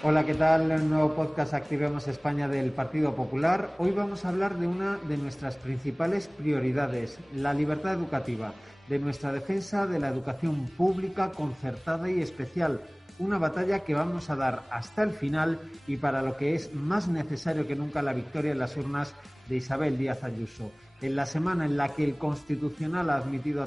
Hola, ¿qué tal? El nuevo podcast Activemos España del Partido Popular. Hoy vamos a hablar de una de nuestras principales prioridades, la libertad educativa, de nuestra defensa de la educación pública, concertada y especial. Una batalla que vamos a dar hasta el final y para lo que es más necesario que nunca la victoria en las urnas de Isabel Díaz Ayuso. En la semana en la que el Constitucional ha admitido a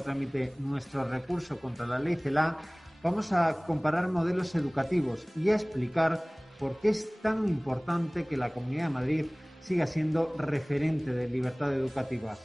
trámite nuestro recurso contra la ley CELA, vamos a comparar modelos educativos y a explicar por qué es tan importante que la Comunidad de Madrid siga siendo referente de libertad educativa.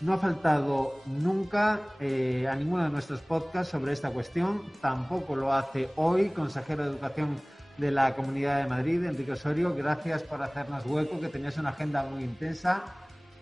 No ha faltado nunca eh, a ninguno de nuestros podcasts sobre esta cuestión, tampoco lo hace hoy, consejero de Educación de la Comunidad de Madrid, Enrique Osorio. Gracias por hacernos hueco, que tenías una agenda muy intensa.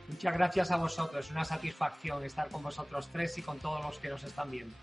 Muchas gracias a vosotros, una satisfacción estar con vosotros tres y con todos los que nos están viendo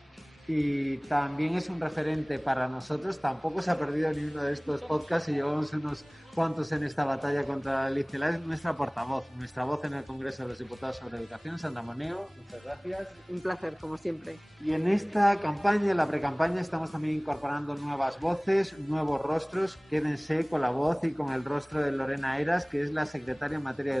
y también es un referente para nosotros. Tampoco se ha perdido ni uno de estos podcasts y llevamos unos cuantos en esta batalla contra la Licela. Es nuestra portavoz, nuestra voz en el Congreso de los Diputados sobre Educación, Santa Moneo. Muchas gracias. Un placer, como siempre. Y en esta campaña, en la precampaña, estamos también incorporando nuevas voces, nuevos rostros. Quédense con la voz y con el rostro de Lorena Eras, que es la secretaria en materia de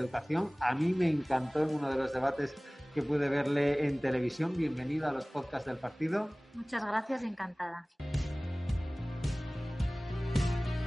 educación. A mí me encantó en uno de los debates que puede verle en televisión. Bienvenida a los podcasts del partido. Muchas gracias, encantada.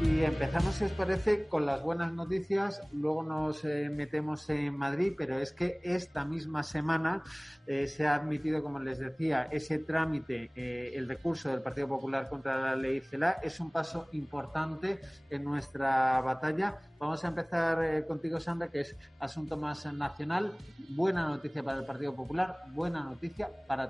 Y empezamos, si os parece, con las buenas noticias. Luego nos eh, metemos en Madrid, pero es que esta misma semana eh, se ha admitido, como les decía, ese trámite, eh, el recurso del Partido Popular contra la ley CELA. Es un paso importante en nuestra batalla. Vamos a empezar contigo, Sandra, que es asunto más nacional. Buena noticia para el Partido Popular, buena noticia para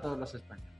todos los españoles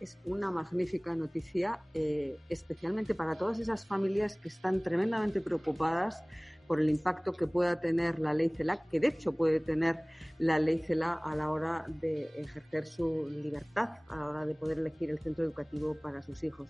es una magnífica noticia, eh, especialmente para todas esas familias que están tremendamente preocupadas por el impacto que pueda tener la ley CELAC, que de hecho puede tener la ley CELA a la hora de ejercer su libertad, a la hora de poder elegir el centro educativo para sus hijos.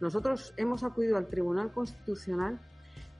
Nosotros hemos acudido al Tribunal Constitucional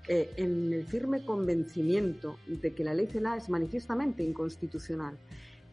eh, en el firme convencimiento de que la ley CELA es manifiestamente inconstitucional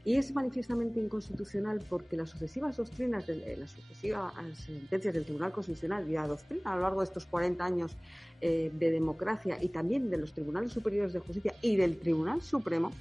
y es manifiestamente inconstitucional porque las sucesivas doctrinas, de, eh, las sucesivas sentencias del Tribunal Constitucional y la doctrina a lo largo de estos 40 años eh, de democracia y también de los Tribunales Superiores de Justicia y del Tribunal Supremo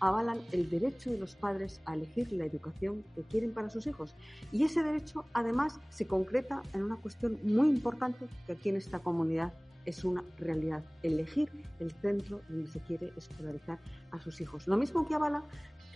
avalan el derecho de los padres a elegir la educación que quieren para sus hijos. Y ese derecho, además, se concreta en una cuestión muy importante que aquí en esta comunidad es una realidad, elegir el centro donde se quiere escolarizar a sus hijos. Lo mismo que avala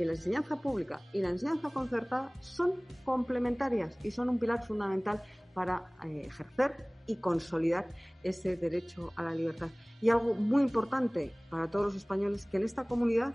que la enseñanza pública y la enseñanza concertada son complementarias y son un pilar fundamental para eh, ejercer y consolidar ese derecho a la libertad. Y algo muy importante para todos los españoles que en esta comunidad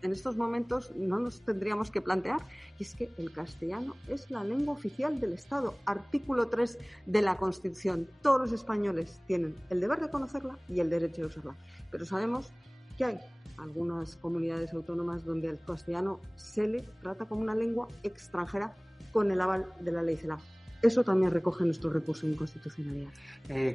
en estos momentos no nos tendríamos que plantear, y es que el castellano es la lengua oficial del Estado, artículo 3 de la Constitución. Todos los españoles tienen el deber de conocerla y el derecho de usarla. Pero sabemos que hay algunas comunidades autónomas donde el castellano se le trata como una lengua extranjera con el aval de la ley CELA. Eso también recoge nuestro recurso de inconstitucionalidad. Eh,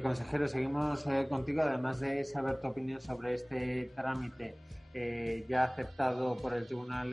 consejero, seguimos eh, contigo, además de saber tu opinión sobre este trámite eh, ya aceptado por el Tribunal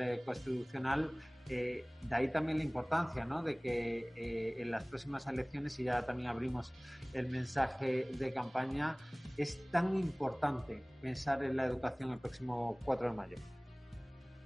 eh, de ahí también la importancia ¿no? de que en las próximas elecciones, y ya también abrimos el mensaje de campaña, es tan importante pensar en la educación el próximo 4 de mayo.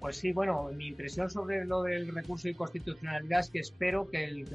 Pues sí, bueno, mi impresión sobre lo del recurso de inconstitucionalidad es que espero que el,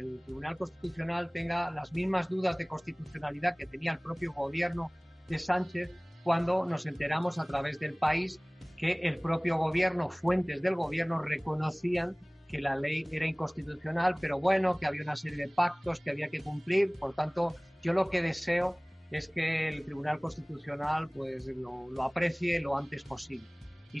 Tribunal Constitucional tenga las mismas dudas de constitucionalidad que tenía el propio gobierno de Sánchez cuando nos enteramos a través del país que el propio gobierno, fuentes del gobierno, reconocían que la ley era inconstitucional, pero bueno, que había una serie de pactos que había que cumplir. Por tanto, yo lo que deseo es que el Tribunal Constitucional pues lo, aprecie lo antes posible. Y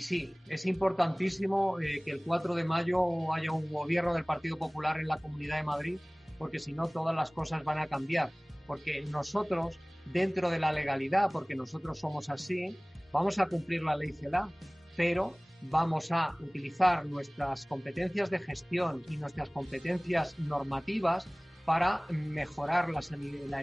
sí, es importantísimo eh, que el 4 de mayo haya un gobierno del Partido Popular en la Comunidad de Madrid, porque si no todas las cosas van a cambiar. Porque nosotros, dentro de la legalidad, porque nosotros somos así, vamos a cumplir la ley CELA, pero vamos a utilizar nuestras competencias de gestión y nuestras competencias normativas para mejorar la, la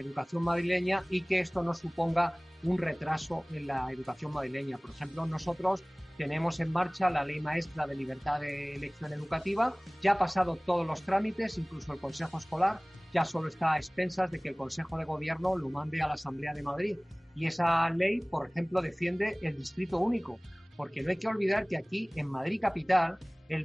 educación madrileña y que esto no suponga un retraso en la educación madrileña. Por ejemplo, nosotros tenemos en marcha la ley maestra de libertad de elección educativa. Ya ha pasado todos los trámites, incluso el Consejo Escolar. Ya solo está a expensas de que el Consejo de Gobierno lo mande a la Asamblea de Madrid. Y esa ley, por ejemplo, defiende el distrito único, porque no hay que olvidar que aquí en Madrid Capital el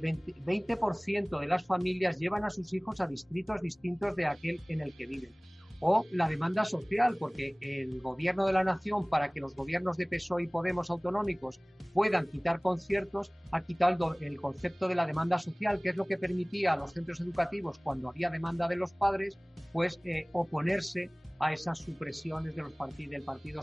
20%, de las familias llevan a sus hijos a distritos distintos de aquel en el que viven. O la demanda social, porque el gobierno de la nación, para que los gobiernos de PSOE y Podemos autonómicos puedan quitar conciertos, ha quitado el, concepto de la demanda social, que es lo que permitía a los centros educativos, cuando había demanda de los padres, pues eh, oponerse a esas supresiones de los partidos, del Partido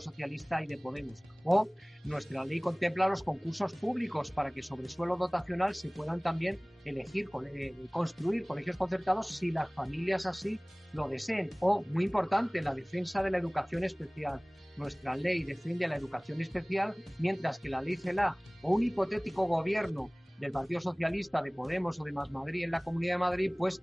Socialista y de Podemos. O nuestra ley contempla los concursos públicos para que sobre suelo dotacional se puedan también elegir, eh, construir colegios concertados si las familias así lo deseen. O, muy importante, la defensa de la educación especial. Nuestra ley defiende la educación especial, mientras que la ley CELA o un hipotético gobierno del Partido Socialista, de Podemos o de Más Madrid en la Comunidad de Madrid, pues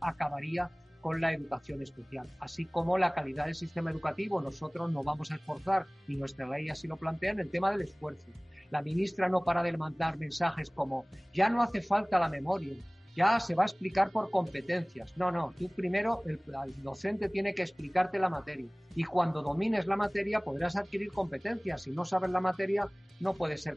acabaría con la educación especial, así como la calidad del sistema educativo. Nosotros nos vamos a esforzar, y nuestra ley así lo plantea, en el tema del esfuerzo. La ministra no para de mandar mensajes como, ya no hace falta la memoria, ya se va a explicar por competencias. No, no, tú primero, el, docente tiene que explicarte la materia. Y cuando domines la materia podrás adquirir competencias. Si no sabes la materia, no puedes ser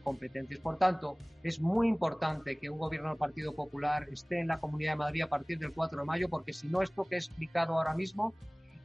competencias. Por tanto, es muy importante que un gobierno del Partido Popular esté en la Comunidad de Madrid a partir del 4 de mayo, porque si no, esto que he explicado ahora mismo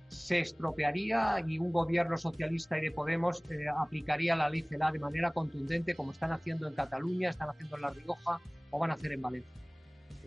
se estropearía y un gobierno socialista y de Podemos eh, aplicaría la ley CELA de manera contundente, como están haciendo en Cataluña, están haciendo en La Rioja o van a hacer en Valencia.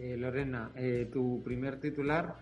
Eh, Lorena, eh, tu primer titular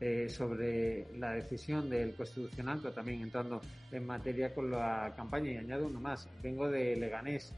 eh, sobre la decisión del Constitucional, pero también entrando en materia con la campaña, y añado uno más. Vengo de Leganés.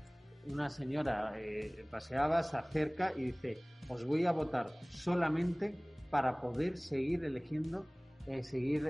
Una señora paseaba, se acerca y dice: Os voy a votar solamente para poder seguir eligiendo seguir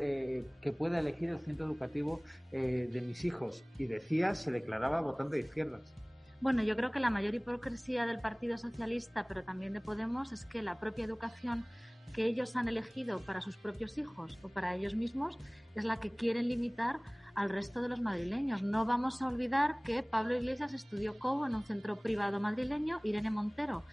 que pueda elegir el centro educativo de mis hijos y decía se declaraba votante de izquierdas bueno, yo creo que la mayor hipocresía del Partido Socialista, pero también de Podemos, es que la propia educación que ellos han elegido para sus propios hijos o para ellos mismos es la que quieren limitar al resto de los madrileños. No vamos a olvidar que Pablo Iglesias estudió COBO en un centro privado madrileño, Irene Montero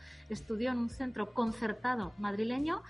estudió en un centro concertado madrileño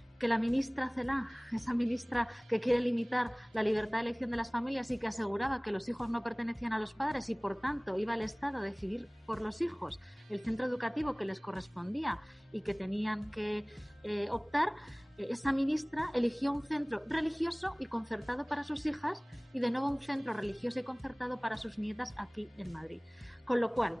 que la ministra Celá, esa ministra que quiere limitar la libertad de elección de las familias y que aseguraba que los hijos no pertenecían a los padres y por tanto iba el Estado a decidir por los hijos el centro educativo que les correspondía y que tenían que eh, optar, eh, esa ministra eligió un centro religioso y concertado para sus hijas y de nuevo un centro religioso y concertado para sus nietas aquí en Madrid. Con lo cual,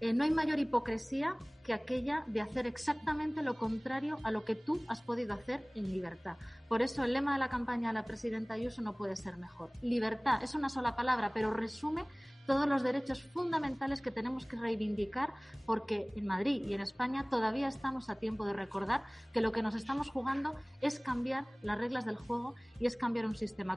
eh, no hay mayor hipocresía que aquella de hacer exactamente lo contrario a lo que tú has podido hacer en libertad. Por eso el lema de la campaña de la presidenta Ayuso no puede ser mejor. Libertad es una sola palabra, pero resume todos los derechos fundamentales que tenemos que reivindicar porque en Madrid y en España todavía estamos a tiempo de recordar que lo que nos estamos jugando es cambiar las reglas del juego y es cambiar un sistema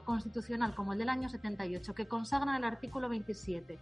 constitucional como el del año 78 que consagra el artículo 27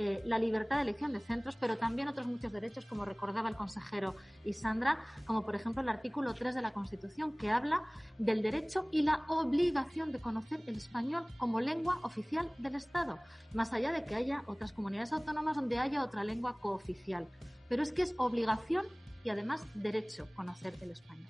eh, la libertad de elección de centros, pero también otros muchos derechos, como recordaba el consejero Isandra, como por ejemplo el artículo 3 de la Constitución, que habla del derecho y la obligación de conocer el español como lengua oficial del Estado, más allá de que haya otras comunidades autónomas donde haya otra lengua cooficial. Pero es que es obligación y además derecho conocer el español.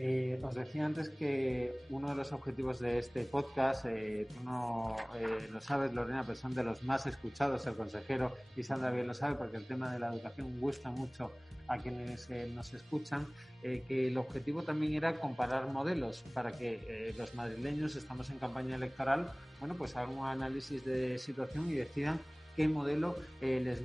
Eh, os decía antes que uno de los objetivos de este podcast, eh, tú no eh, lo sabes, Lorena, pero son de los más escuchados, el consejero y Sandra bien lo sabe, porque el tema de la educación gusta mucho a quienes nos escuchan, que el objetivo también era comparar modelos para que los madrileños, estamos en campaña electoral, bueno, pues hagan un análisis de situación y decidan qué modelo les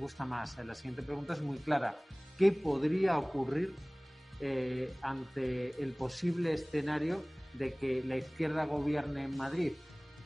gusta más. La siguiente pregunta es muy clara. ¿Qué podría ocurrir eh, ante el posible escenario de que la izquierda gobierne en Madrid.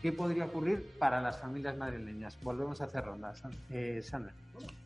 ¿Qué podría ocurrir para las familias madrileñas? Volvemos a hacer rondas. Eh, Sandra.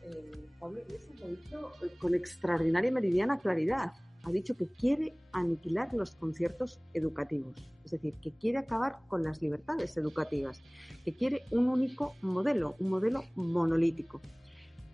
Eh, Pablo Iglesias lo ha dicho con extraordinaria meridiana claridad. Ha dicho que quiere aniquilar los conciertos educativos, es decir, que quiere acabar con las libertades educativas, que quiere un único modelo, un modelo monolítico.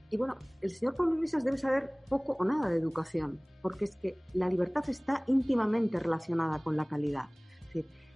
Y bueno, el señor Pablo Iglesias debe saber poco o nada de educación, porque es que la libertad está íntimamente relacionada con la calidad.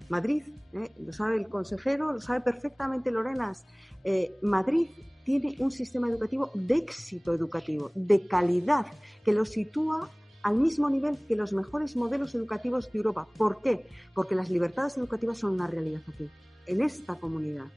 Madrid, ¿eh? lo sabe el consejero, lo sabe perfectamente Lorenas, eh, Madrid tiene un sistema educativo de éxito educativo, de calidad, que lo sitúa al mismo nivel que los mejores modelos educativos de Europa. ¿Por qué? Porque las libertades educativas son una realidad aquí, en esta comunidad.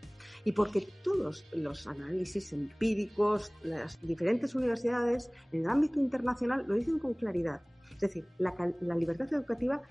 Y porque todos los análisis empíricos, las diferentes universidades en el ámbito internacional lo dicen con claridad. Es decir, la, libertad educativa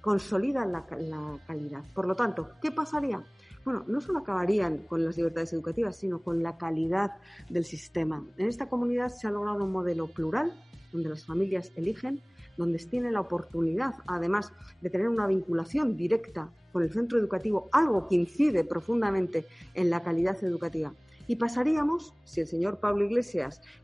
consolida la, la calidad. Por lo tanto, ¿qué pasaría? bueno, no solo acabarían con las libertades educativas, sino con la calidad del sistema. En esta comunidad se ha logrado un modelo plural, donde las familias eligen, donde tienen la oportunidad, además de tener una vinculación directa con el centro educativo, algo que incide profundamente en la calidad educativa. Y pasaríamos, si el señor Pablo Iglesias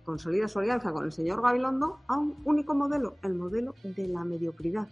consolida su alianza con el señor Gabilondo, a un único modelo, el modelo de la mediocridad,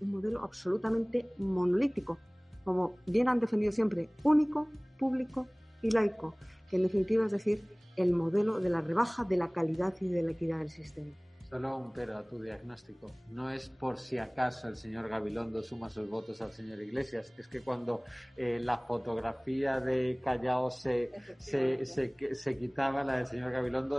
un modelo absolutamente monolítico, como bien han defendido siempre, único, público y laico, que en definitiva es decir, el modelo de la rebaja de la calidad y de la equidad del sistema. Solo un pero a tu diagnóstico. No es por si acaso el señor Gabilondo suma sus votos al señor Iglesias. Es que cuando eh, la fotografía de Callao se, se, se, quitaba, la del señor Gabilondo,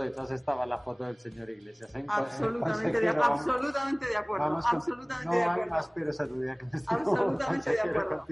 detrás estaba la foto del señor Iglesias. ¿eh? Absolutamente, de, absolutamente de acuerdo. absolutamente de acuerdo. hay más peros a tu diagnóstico. Absolutamente de acuerdo.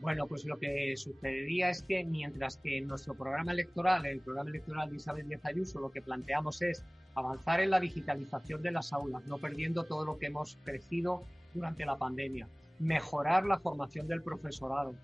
Bueno, pues lo que sucedería es que mientras que en nuestro programa electoral, el programa electoral de Isabel Díaz Ayuso, lo que planteamos es avanzar en la digitalización de las aulas, no perdiendo todo lo que hemos crecido durante la pandemia, mejorar la formación del profesorado,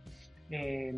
eh,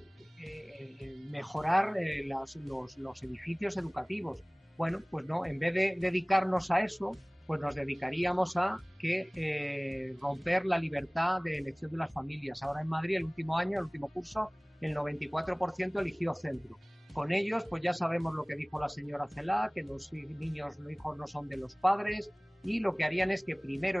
eh, mejorar eh, los, los edificios educativos. Bueno, pues no, en vez de dedicarnos a eso, pues nos dedicaríamos a que eh, romper la libertad de elección de las familias. Ahora en Madrid, el último año, el último curso, el 94% eligió centro. Con ellos, pues ya sabemos lo que dijo la señora Celá, que los niños, los hijos no son de los padres, y lo que harían es que primero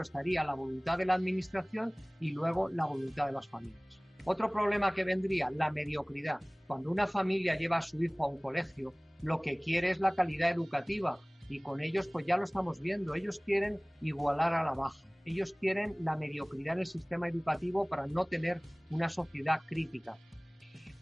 estaría la voluntad de la administración y luego la voluntad de las familias. Otro problema que vendría, la mediocridad. Cuando una familia lleva a su hijo a un colegio, lo que quiere es la calidad educativa, y con ellos pues ya lo estamos viendo, ellos quieren igualar a la baja, ellos quieren la mediocridad en el sistema educativo para no tener una sociedad crítica.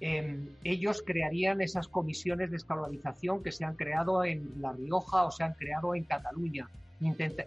Em, ellos crearían esas comisiones de escolarización que se han creado en La Rioja o se han creado en Cataluña.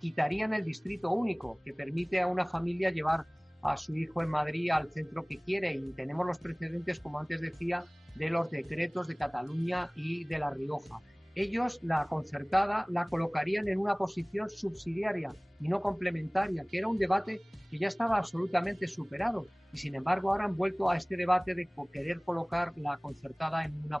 quitarían el distrito único que permite a una familia llevar a su hijo en Madrid al centro que quiere y tenemos los precedentes, como antes decía, de los decretos de Cataluña y de La Rioja ellos la concertada la colocarían en una posición subsidiaria y no complementaria, que era un debate que ya estaba absolutamente superado. Y sin embargo ahora han vuelto a este debate de querer colocar la concertada en una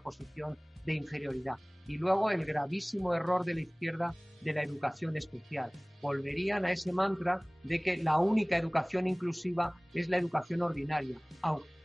posición de inferioridad. Y luego el gravísimo error de la izquierda de la educación especial. Volverían a ese mantra de que la única educación inclusiva es la educación ordinaria,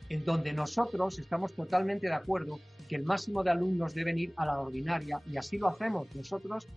en donde nosotros estamos totalmente de acuerdo que el máximo de alumnos deben ir a la ordinaria y así lo hacemos nosotros.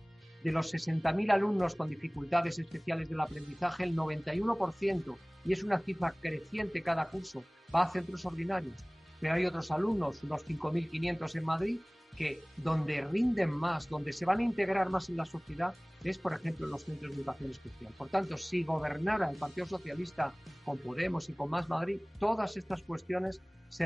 De los 60.000 alumnos con dificultades especiales del aprendizaje, el 91%, y es una cifra creciente cada curso, va a centros ordinarios. Pero hay otros alumnos, unos 5.500 en Madrid, que donde rinden más, donde se van a integrar más en la sociedad, es, por ejemplo, en los centros de educación especial. Por tanto, si gobernara el Partido Socialista con Podemos y con Más Madrid, todas estas cuestiones se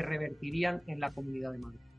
revertirían en la Comunidad de Madrid.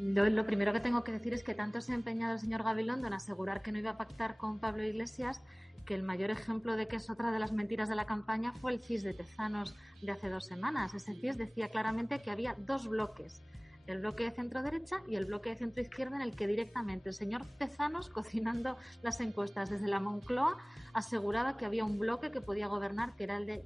Lo, primero que tengo que decir es que tanto se ha empeñado el señor Gabilondo en asegurar que no iba a pactar con Pablo Iglesias, que el mayor ejemplo de que es otra de las mentiras de la campaña fue el CIS de Tezanos de hace dos semanas. Ese CIS decía claramente que había dos bloques, el bloque de centro derecha y el bloque de centro izquierda, en el que directamente el señor Tezanos, cocinando las encuestas desde la Moncloa, aseguraba que había un bloque que podía gobernar, que era el de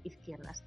izquierdas.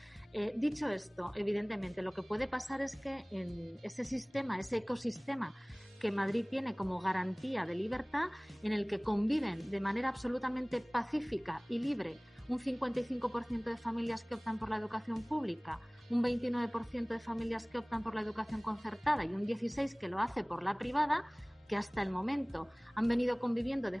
Eh, dicho esto, evidentemente lo que puede pasar es que en ese sistema, ese ecosistema que Madrid tiene como garantía de libertad, en el que conviven de manera absolutamente pacífica y libre un 55% de familias que optan por la educación pública, un 29% de familias que optan por la educación concertada y un 16% que lo hace por la privada, que hasta el momento han venido conviviendo de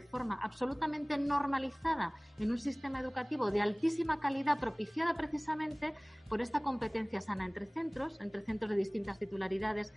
forma absolutamente normalizada en un sistema educativo de altísima calidad propiciada precisamente por esta competencia sana entre centros, entre centros de distintas titularidades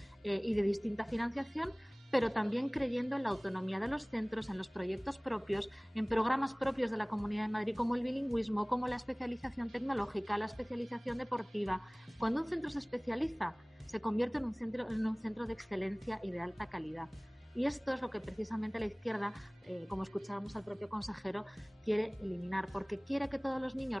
eh, y de distinta financiación, pero también creyendo en la autonomía de los centros, en los proyectos propios, en programas propios de la Comunidad de Madrid como el bilingüismo, como la especialización tecnológica, la especialización deportiva. Cuando un centro se especializa, se convierte en un centro, en un centro de excelencia y de alta calidad. Y esto es lo que precisamente la izquierda, eh, como escuchábamos al propio consejero, quiere eliminar, porque quiere que todos los niños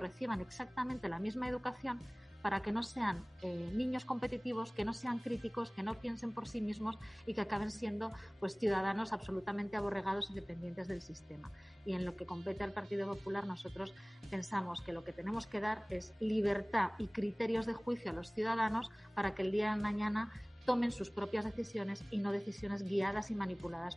reciban exactamente la misma educación, para que no sean eh, niños competitivos, que no sean críticos, que no piensen por sí mismos y que acaben siendo pues ciudadanos absolutamente aborregados y dependientes del sistema. Y en lo que compete al Partido Popular, nosotros pensamos que lo que tenemos que dar es libertad y criterios de juicio a los ciudadanos para que el día de mañana tomen sus propias decisiones y no decisiones guiadas y manipuladas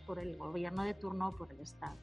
por el gobierno de turno o por el Estado.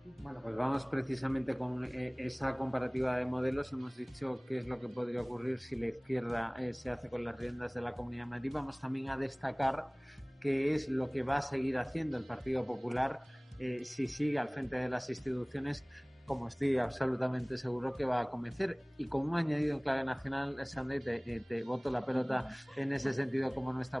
Bueno, pues vamos precisamente con eh, esa comparativa de modelos. Hemos dicho qué es lo que podría ocurrir si la izquierda eh, se hace con las riendas de la Comunidad de Madrid. Vamos también a destacar qué es lo que va a seguir haciendo el Partido Popular eh, si sigue al frente de las instituciones como estoy absolutamente seguro que va a convencer. Y como un añadido en clave nacional, Sandra, te, te voto la pelota en ese sentido como nuestra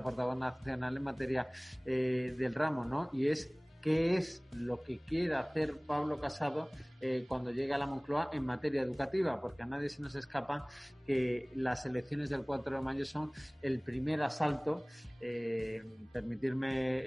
portavoz nacional en materia del ramo, ¿no? Y es qué es lo que quiere hacer Pablo Casado eh, cuando llegue a la Moncloa en materia educativa, porque a nadie se nos escapa que las elecciones del 4 de mayo son el primer asalto, eh, permitirme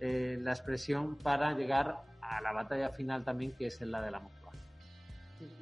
eh, la expresión, para llegar a la batalla final también, que es la de la Moncloa.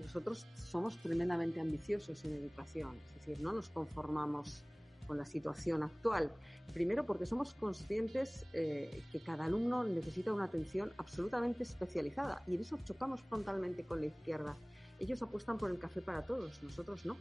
Nosotros somos tremendamente ambiciosos en educación, es decir, no nos conformamos con la situación actual. Primero porque somos conscientes eh, que cada alumno necesita una atención absolutamente especializada y en eso chocamos frontalmente con la izquierda. Ellos apuestan por el café para todos, nosotros no.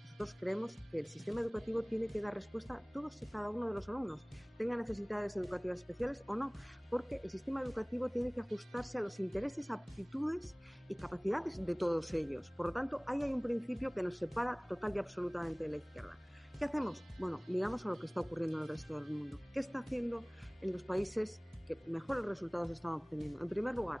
Nosotros creemos que el sistema educativo tiene que dar respuesta a todos y cada uno de los alumnos, tenga necesidades educativas especiales o no, porque el sistema educativo tiene que ajustarse a los intereses, aptitudes y capacidades de todos ellos. Por lo tanto, ahí hay un principio que nos separa total y absolutamente de la izquierda. ¿Qué hacemos? Bueno, miramos a lo que está ocurriendo en el resto del mundo. ¿Qué está haciendo en los países que mejores resultados están obteniendo? En primer lugar,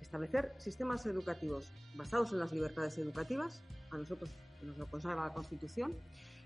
establecer sistemas educativos basados en las libertades educativas, a nosotros nos lo consagra la Constitución,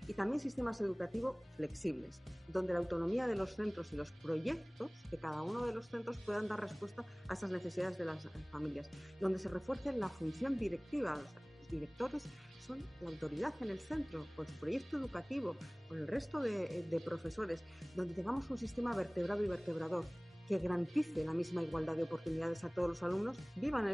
y también sistemas educativos flexibles, donde la autonomía de los centros y los proyectos de cada uno de los centros puedan dar respuesta a esas necesidades de las familias, donde se refuerce la función directiva, los directores son la autoridad en el centro, con su proyecto educativo, con el resto de, profesores, donde tengamos un sistema vertebrado y vertebrador que garantice la misma igualdad de oportunidades a todos los alumnos, vivan en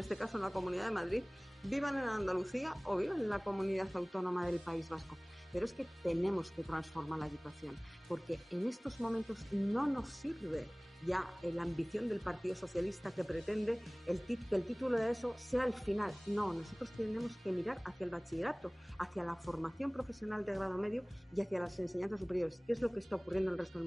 este caso en la Comunidad de Madrid, vivan en Andalucía o vivan en la comunidad autónoma del País Vasco. Pero es que tenemos que transformar la educación, porque en estos momentos no nos sirve ya la ambición del Partido Socialista que pretende el que el título de eso sea el final. No, nosotros tenemos que mirar hacia el bachillerato, hacia la formación profesional de grado medio y hacia las enseñanzas superiores, ¿Qué es lo que está ocurriendo en el resto del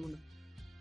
mundo.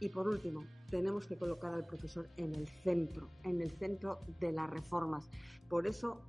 Y por último, tenemos que colocar al profesor en el centro, en el centro de las reformas. Por eso,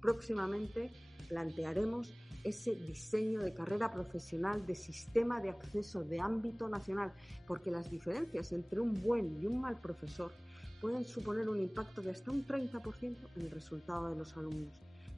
próximamente plantearemos ese diseño de carrera profesional, de sistema de acceso de ámbito nacional, porque las diferencias entre un buen y un mal profesor pueden suponer un impacto de hasta un 30% en el resultado de los alumnos.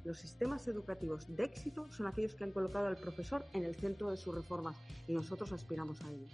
Los sistemas educativos de éxito son aquellos que han colocado al profesor en el centro de sus reformas y nosotros aspiramos a ello.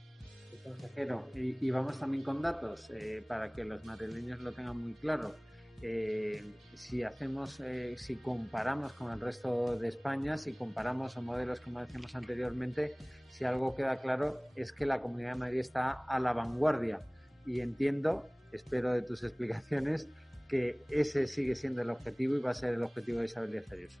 Consejero, y, vamos también con datos eh, para que los madrileños lo tengan muy claro. Eh, si hacemos, eh, si comparamos con el resto de España, si comparamos modelos como decíamos anteriormente, si algo queda claro es que la Comunidad de Madrid está a la vanguardia y entiendo, espero de tus explicaciones, que ese sigue siendo el objetivo y va a ser el objetivo de Isabel Díaz Ayuso.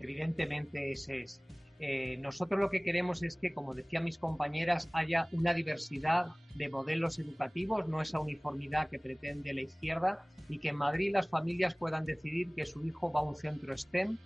Evidentemente ese es. Eh, nosotros lo que queremos es que, como decían mis compañeras, haya una diversidad de modelos educativos, no esa uniformidad que pretende la izquierda, y que en Madrid las familias puedan decidir que su hijo va a un centro STEM,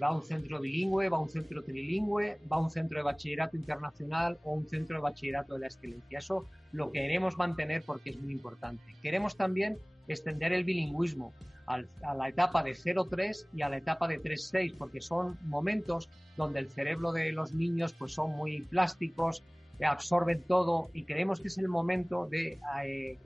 va a un centro bilingüe, va a un centro trilingüe, va a un centro de bachillerato internacional o un centro de bachillerato de la excelencia. Eso lo queremos mantener porque es muy importante. Queremos también extender el bilingüismo a la etapa de 0-3 y a la etapa de 3-6, porque son momentos donde el cerebro de los niños pues son muy plásticos, absorben todo y creemos que es el momento de eh,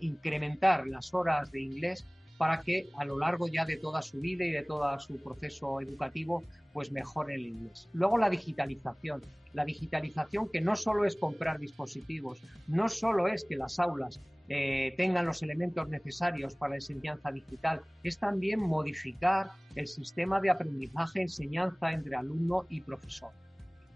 incrementar las horas de inglés para que a lo largo ya de toda su vida y de todo su proceso educativo pues mejore el inglés. Luego la digitalización. La digitalización que no solo es comprar dispositivos, no solo es que las aulas eh, tengan los elementos necesarios para la enseñanza digital, es también modificar el sistema de aprendizaje-enseñanza entre alumno y profesor.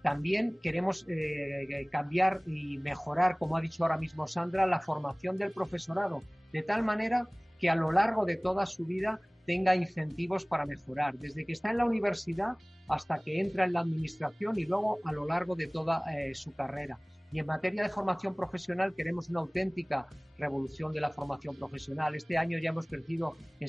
También queremos eh, cambiar y mejorar, como ha dicho ahora mismo Sandra, la formación del profesorado, de tal manera que a lo largo de toda su vida tenga incentivos para mejorar, desde que está en la universidad hasta que entra en la administración y luego a lo largo de toda eh, su carrera. Y en materia de formación profesional queremos una auténtica revolución de la formación profesional. Este año ya hemos crecido en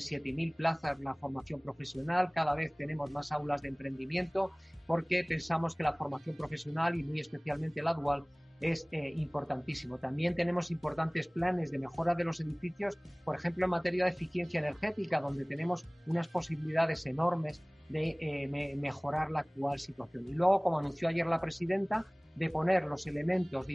7.000 plazas la formación profesional, cada vez tenemos más aulas de emprendimiento porque pensamos que la formación profesional y muy especialmente la dual es eh, importantísimo. También tenemos importantes planes de mejora de los edificios, por ejemplo, en materia de eficiencia energética, donde tenemos unas posibilidades enormes de eh, mejorar la actual situación. Y luego, como anunció ayer la presidenta, de poner los elementos de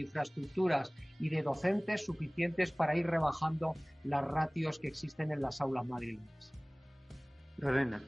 infraestructuras y de docentes suficientes para ir rebajando las ratios que existen en las aulas madrileñas. Lorena.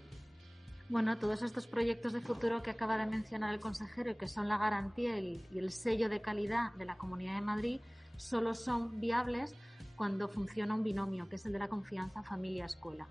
Bueno, todos estos proyectos de futuro que acaba de mencionar el consejero y que son la garantía y el sello de calidad de la Comunidad de Madrid solo son viables cuando funciona un binomio, que es el de la confianza familia-escuela.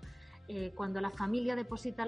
Eh, cuando la familia deposita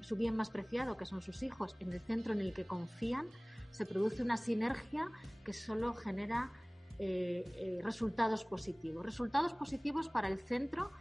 su bien más preciado, que son sus hijos, en el centro en el que confían, se produce una sinergia que solo genera eh, eh, resultados positivos. Resultados positivos para el centro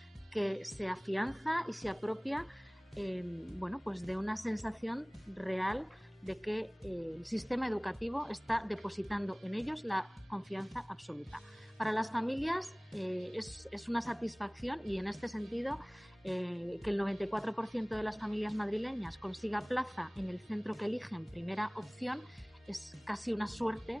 que se afianza y se apropia Em, bueno, pues de una sensación real de que eh, el sistema educativo está depositando en ellos la confianza absoluta. Para las familias es, una satisfacción y en este sentido eh, que el 94% de las familias madrileñas consiga plaza en el centro que eligen primera opción es casi una suerte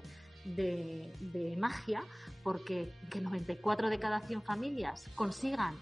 de, magia porque que 94 de cada 100 familias consigan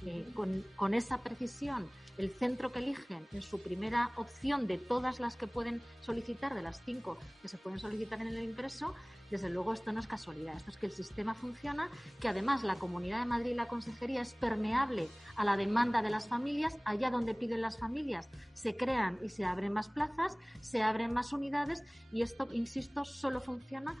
con, con esa precisión el centro que eligen en su primera opción de todas las que pueden solicitar, de las cinco que se pueden solicitar en el impreso, desde luego esto no es casualidad, esto es que el sistema funciona, que además la Comunidad de Madrid y la Consejería es permeable a la demanda de las familias, allá donde piden las familias se crean y se abren más plazas, se abren más unidades y esto, insisto, solo funciona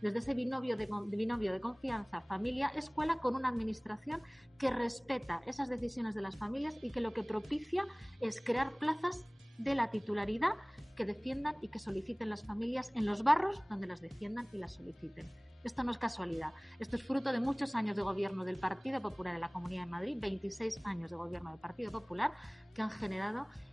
desde ese binomio de, binomio de confianza familia-escuela con una administración que respeta esas decisiones de las familias y que lo que propicia es crear plazas de la titularidad que defiendan y que soliciten las familias en los barros donde las defiendan y las soliciten. Esto no es casualidad. Esto es fruto de muchos años de gobierno del Partido Popular en la Comunidad de Madrid, 26 años de gobierno del Partido Popular, que han generado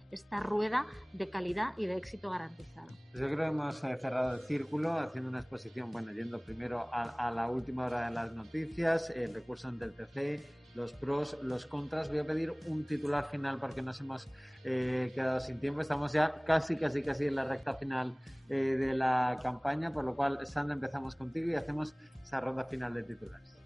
esta rueda de calidad y de éxito garantizado. Yo creo que hemos eh, cerrado el círculo haciendo una exposición, bueno, yendo primero a, la última hora de las noticias, el recurso ante el TC, los pros, los contras. Voy a pedir un titular final porque nos hemos eh, quedado sin tiempo. Estamos ya casi, casi, casi en la recta final eh, de la campaña, por lo cual, Sandra, empezamos contigo y hacemos esa ronda final de titulares.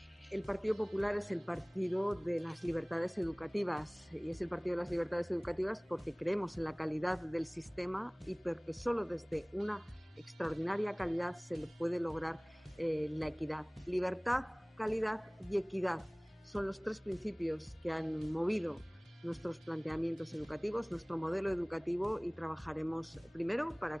El Partido Popular es el partido de las libertades educativas y es el partido de las libertades educativas porque creemos en la calidad del sistema y porque solo desde una extraordinaria calidad se puede lograr eh, la equidad. Libertad calidad y equidad. Son los tres principios que han movido nuestros planteamientos educativos, nuestro modelo educativo y trabajaremos primero para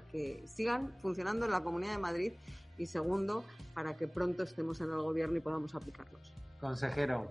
que sigan funcionando en la Comunidad de Madrid y segundo para que pronto estemos en el gobierno y podamos aplicarlos. Consejero.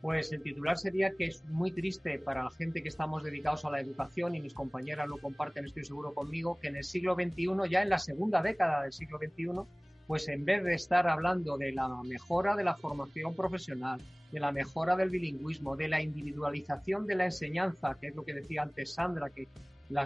Pues el titular sería que es muy triste para la gente que estamos dedicados a la educación y mis compañeras lo comparten, estoy seguro conmigo, que en el siglo XXI, ya en la segunda década del siglo XXI, pues en vez de estar hablando de la mejora de la formación profesional, de la mejora del bilingüismo, de la individualización de la enseñanza, que es lo que decía antes Sandra, que la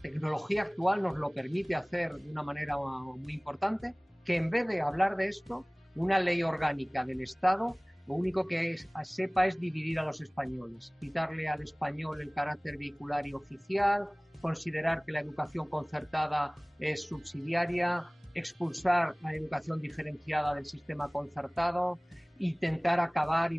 tecnología actual nos lo permite hacer de una manera muy importante, que en vez de hablar de esto, una ley orgánica del Estado lo único que sepa es dividir a los españoles, quitarle al español el carácter vehicular y oficial, considerar que la educación concertada es subsidiaria, expulsar la educación diferenciada del sistema concertado, intentar acabar y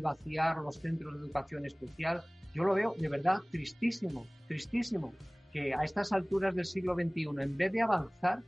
vaciar los centros de educación especial. Yo lo veo de verdad tristísimo, tristísimo, que a estas alturas del siglo XXI, en vez de avanzar,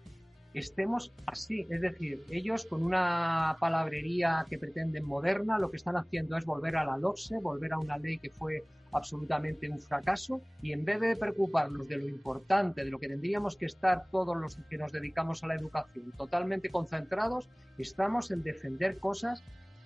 estemos así. Es decir, ellos con una palabrería que pretenden moderna, lo que están haciendo es volver a la LOCSE, volver a una ley que fue absolutamente un fracaso y en vez de preocuparnos de lo importante, de lo que tendríamos que estar todos los que nos dedicamos a la educación totalmente concentrados, estamos en defender cosas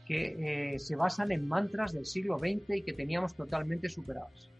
que eh, se basan en mantras del siglo XX y que teníamos totalmente superadas.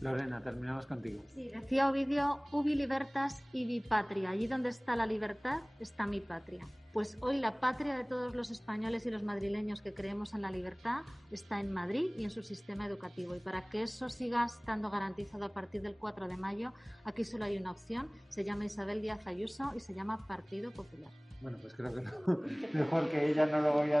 Lorena, terminamos contigo. Sí, decía Ovidio, ubi libertas ibi patria. Allí donde está la libertad está mi patria. Pues hoy la patria de todos los españoles y los madrileños que creemos en la libertad está en Madrid y en su sistema educativo. Y para que eso siga estando garantizado a partir del 4 de mayo, aquí solo hay una opción. Se llama Isabel Díaz Ayuso y se llama Partido Popular. Bueno, pues creo que no. Mejor que ella no lo voy a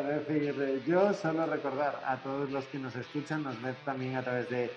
decir yo. Solo recordar a todos los que nos escuchan, nos ven también a través de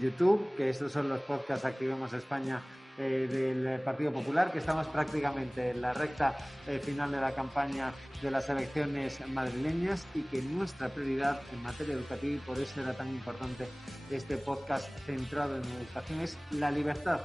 YouTube, que estos son los podcasts Activemos España eh, del Partido Popular, que estamos prácticamente en la recta eh, final de la campaña de las elecciones madrileñas y que nuestra prioridad en materia educativa, y por eso era tan importante este podcast centrado en educación, es la libertad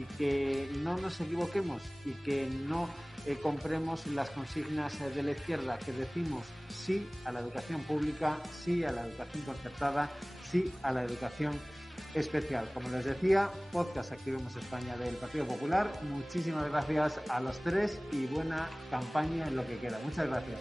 y que no nos equivoquemos y que no eh, compremos las consignas de la izquierda, que decimos sí a la educación pública, sí a la educación concertada, sí a la educación especial. Como les decía, podcast Activemos España del Partido Popular. Muchísimas gracias a los tres y buena campaña en lo que queda. Muchas gracias.